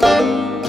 Música